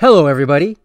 Hello everybody,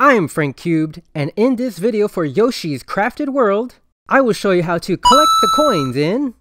I am Frank Cubed, and in this video for Yoshi's Crafted World, I will show you how to collect the coins in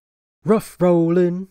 Rough Rollin'.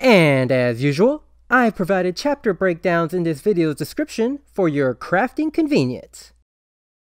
And as usual, I've provided chapter breakdowns in this video's description for your crafting convenience.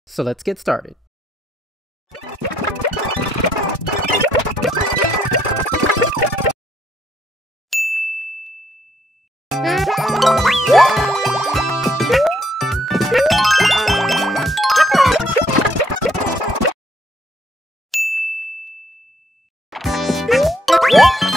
So let's get started.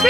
Ha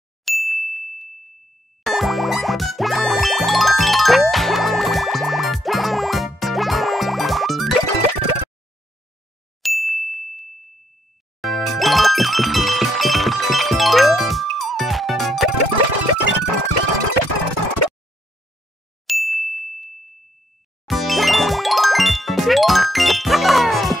ha!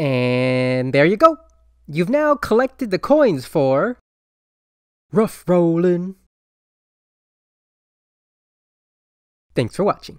And there you go. You've now collected the coins for Rough Rollin'. Thanks for watching.